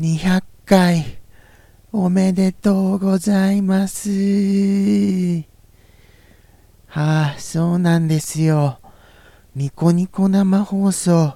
200回おめでとうございます。はあ、そうなんですよ。ニコニコ生放送、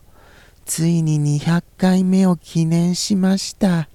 ついに200回目を記念しました。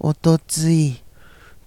おとつい。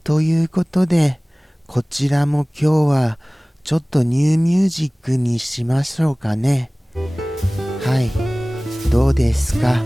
ということで、こちらも今日はちょっとニューミュージックにしましょうかね。はい。どうですか？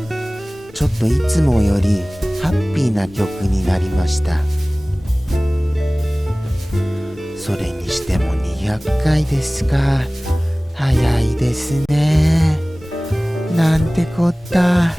ちょっといつもよりハッピーな曲になりました。それにしても200回ですか。早いですね。なんてこった。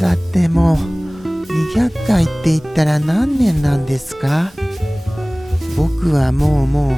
だってもう200回って言ったら何年なんですか。僕はもうもう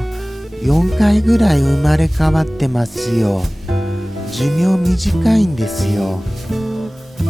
4回ぐらい生まれ変わってますよ。寿命短いんですよ。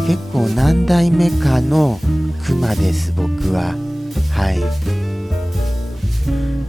結構何代目かのクマです僕は。はい。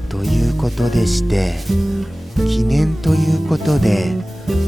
ということでして記念ということで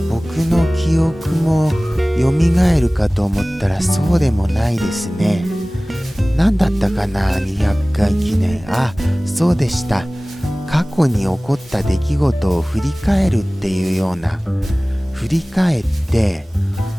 僕の記憶も蘇るかと思ったらそうでもないですね。何だったかな200回記念。あそうでした。過去に起こった出来事を振り返るっていうような。振り返って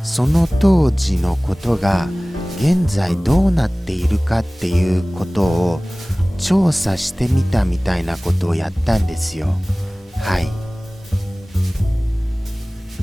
その当時のことが現在どうなっているかっていうことを調査してみたみたいなことをやったんですよ。はい。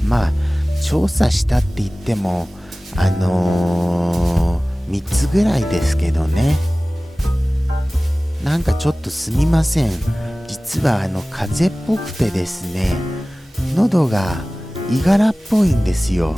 まあ調査したって言ってもあのー、3つぐらいですけどね。なんかちょっとすみません。実はあの風邪っぽくてですね喉がいがらっぽいんですよ。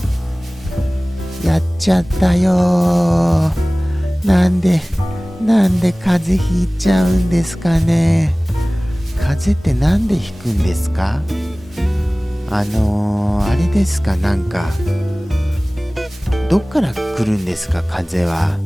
やっちゃったよ。なんでなんで風邪ひいちゃうんですかね。風邪ってなんでひくんですか？あのー、あれですかなんか。どっから来るんですか風は？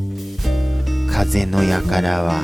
風の輩は。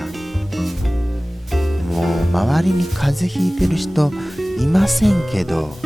もう周りに風邪ひいてる人いませんけど。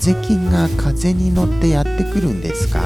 風菌が風に乗ってやってくるんですか？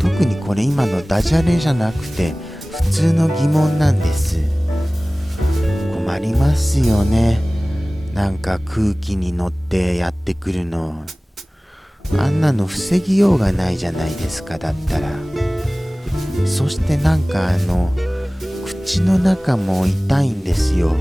特にこれ今のダジャレじゃなくて普通の疑問なんです。困りますよね。なんか空気に乗ってやってくるの。あんなの防ぎようがないじゃないですかだったら。そしてなんかあの口の中も痛いんですよ。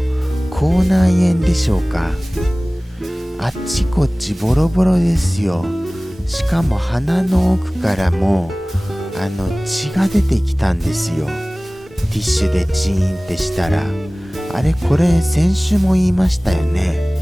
口内炎でしょうか？あちこちボロボロですよ。しかも鼻の奥からもあの血が出てきたんですよ。ティッシュでチーンってしたら。あれこれ先週も言いましたよね。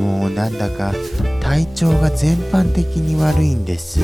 もうなんだか体調が全般的に悪いんです。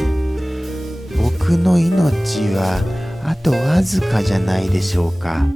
僕の命はあとわずかじゃないでしょうか。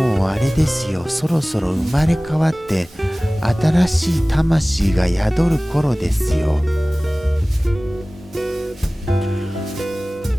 もうあれですよ。そろそろ生まれ変わって新しい魂が宿る頃ですよ。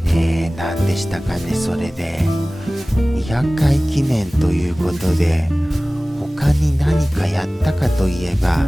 ねえ何でしたかねそれで。200回記念ということで他に何かやったかといえば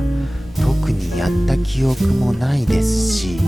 特にやった記憶もないですし。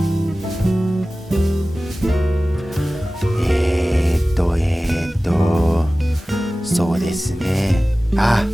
あ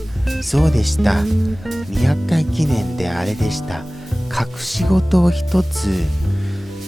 そうでした。200回記念であれでした。隠し事を一つ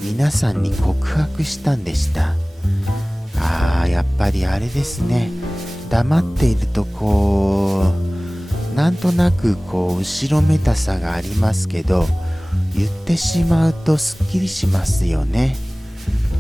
皆さんに告白したんでした。あーやっぱりあれですね。黙っているとこうなんとなくこう後ろめたさがありますけど言ってしまうとすっきりしますよね。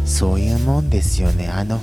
そういうもんですよね。あの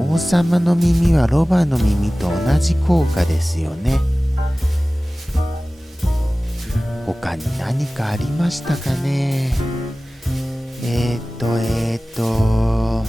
王様の耳はロバの耳と同じ効果ですよね。他に何かありましたかね？えー、っとえー、っと。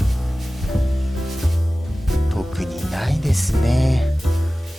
特にないですね。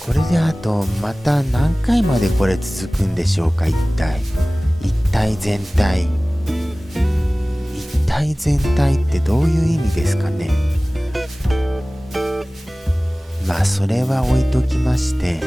これであとまた何回までこれ続くんでしょうか？一体。一体全体。一体全体ってどういう意味ですかね？まあそれは置いときまして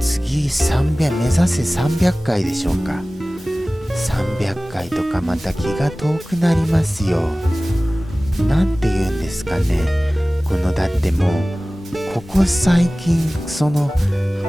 次300目指せ300回でしょうか。300回とかまた気が遠くなりますよ。何て言うんですかね。このだってもうここ最近その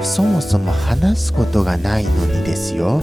そもそも話すことがないのにですよ。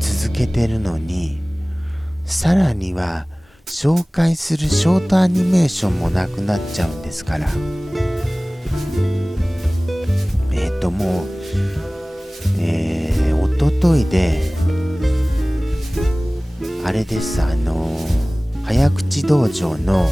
続けてるのにさらには紹介するショートアニメーションもなくなっちゃうんですから。えっ、ー、ともうえー、おとといであれですあのー、早口道場の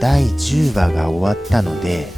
第10話が終わったので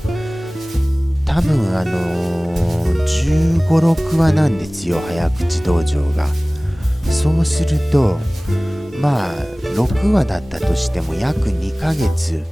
多分あのー、1 5 6話なんですよ早口道場が。そうするとまあ6話だったとしても約2ヶ月。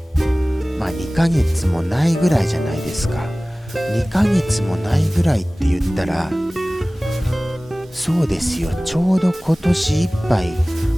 まあ2ヶ月もないぐらいじゃないですか。2ヶ月もないぐらいって言ったらそうですよ。ちょうど今年いっぱい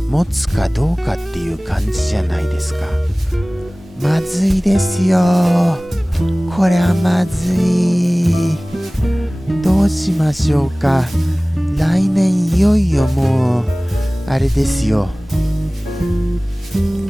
持つかどうかっていう感じじゃないですか。まずいですよ。これはまずい。どうしましょうか。来年いよいよもうあれですよ。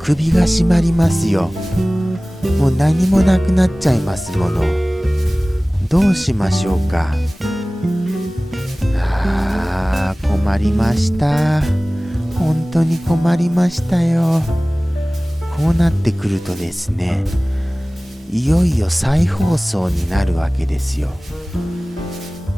首が締まりますよ。もう何もなくなっちゃいますもの。どうしましょうか。あー困りました。本当に困りましたよ。こうなってくるとですねいよいよ再放送になるわけですよ。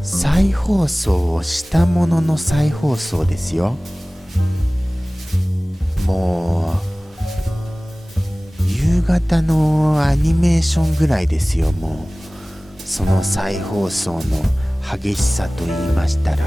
再放送をしたものの再放送ですよ。もうう夕方のアニメーションぐらいですよもう。その再放送の激しさと言いましたら。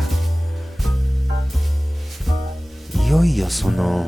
いよいよその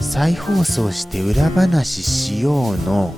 再放送して裏話しようの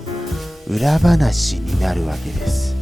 裏話になるわけです。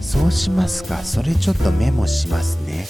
そうしますか？それちょっとメモしますね。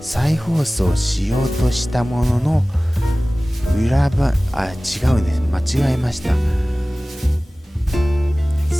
再放送しようとしたものの裏ばあ違うんです。間違えました。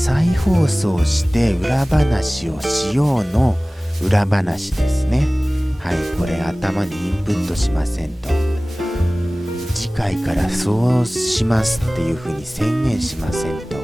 再放送して裏話をしようの裏話ですね。はい。これ頭にインプットしませんと。次回からそうしますっていう風に宣言しませんと。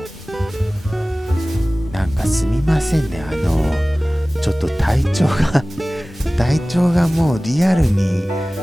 なんかすみませんね。あのちょっと体調が 体調がもうリアルに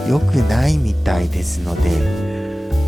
良くないみたいですので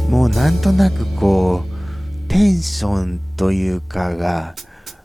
もうなんとなくこうテンションというかが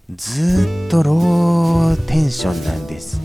ずっとローテンションなんです。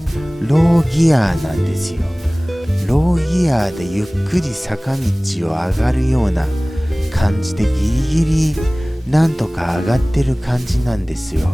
ローギアなんですよ。ローギアでゆっくり坂道を上がるような感じでギリギリなんとか上がってる感じなんですよ。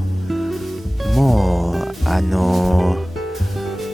もうあの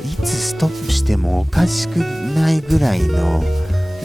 ー、いつストップしてもおかしくないぐらいの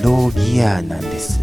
ローギアなんです。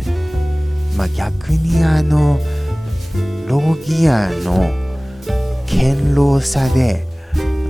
まあ逆にあのローギアの堅牢さで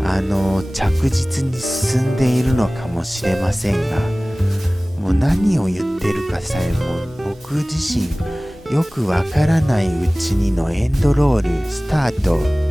あの着実に進んでいるのかもしれませんがもう何を言ってるかさえも僕自身よくわからないうちにのエンドロールスタート。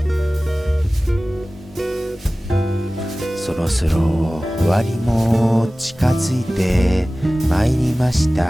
そろそろ終わりも近づいてまいりました。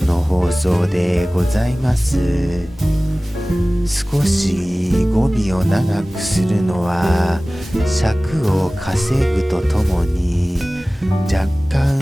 この放送でございます。少し語尾を長くするのは尺を稼ぐとともに若干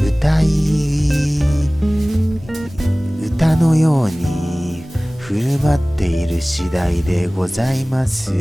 歌い歌のように振る舞っている次第でございます。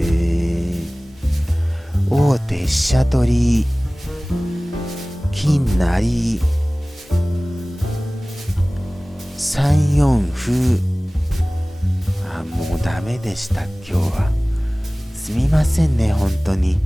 大手飛車取り金なり3四歩もうダメでした今日は。すみませんね本当に。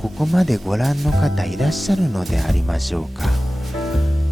ここまでご覧の方いらっしゃるのでありましょうか。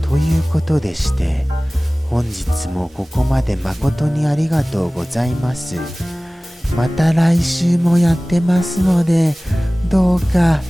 ということでして本日もここまで誠にありがとうございます。また来週もやってますのでどうか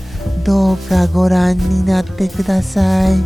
どうかご覧になってください。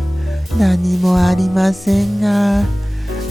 何もありませんが。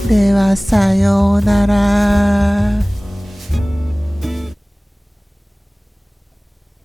ではさようなら。